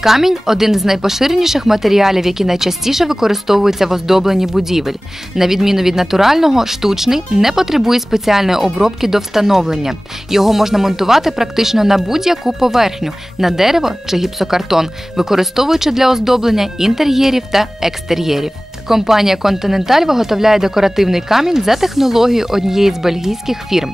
Камінь один з найпоширеніших матеріалів, які найчастіше використовуються в оздобленні будівель. На відміну від натурального, штучний не потребує спеціальної обробки до встановлення. Його можна монтувати практично на будь-яку поверхню на дерево чи гіпсокартон, використовуючи для оздоблення інтер'єрів та екстер'єрів. Компанія Continental виготовляє декоративний камінь за технологією однієї з бельгійських фірм.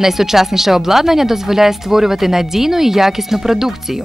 Найсучасніше обладнання дозволяє створювати надійну і якісну продукцію.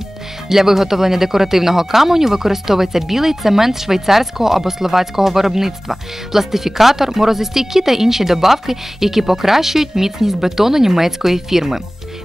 Для виготовлення декоративного каменю використовується білий цемент швейцарського або словацького виробництва, пластифікатор, морозостійкі та інші добавки, які покращують міцність бетону німецької фірми.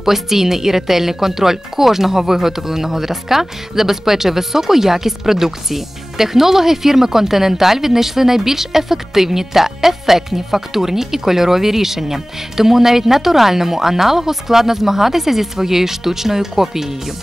Постійний і ретельний контроль кожного виготовленого зразка забезпечує високу якість продукції. Технологи фірми Continental віднайшли найбільш ефективні та ефектні фактурні і кольорові рішення. Тому навіть натуральному аналогу складно змагатися зі своєю штучною копією.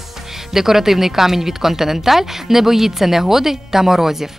Декоративний камінь від Континенталь не боїться негоди та морозів.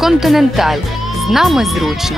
Континенталь з нами зручно.